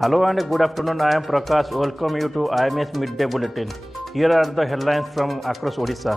Hello and good afternoon. I am Prakash. Welcome you to IMS Midday Bulletin. Here are the headlines from across Odisha.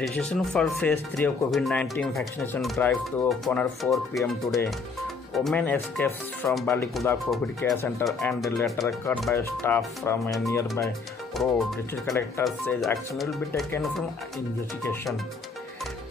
Registration for phase 3 of COVID-19 vaccination drive to at 4 pm today. Women escapes from Balikuda COVID care center and later cut by staff from a nearby road. District collector says action will be taken from investigation.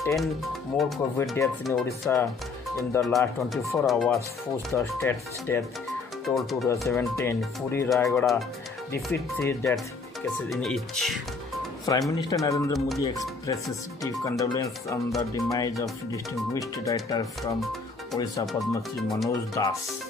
10 more COVID deaths in Odisha in the last 24 hours pushed the state's death toll to 17. Puri Rayagada defeat three death cases in each. Prime Minister Narendra Modi expresses deep condolence on the demise of distinguished writer from Odisha Padma Shri Manoj Das.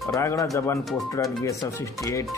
Rayagada Jawan posted at BSF 68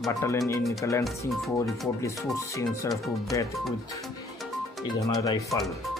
battalion in Kalyan Singh for reportedly shoots himself to death with his rifle.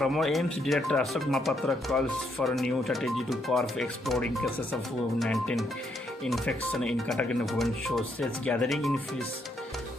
From AIMS director Ashok Mapatra calls for a new strategy to curb exploding cases of COVID-19 infection in Katagana Bhubaneswar says gathering in fish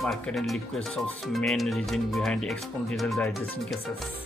market and liquids of main reason behind exponential rise cases.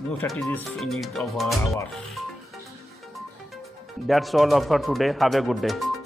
New strategies in need of our hour. That's all of for today. Have a good day.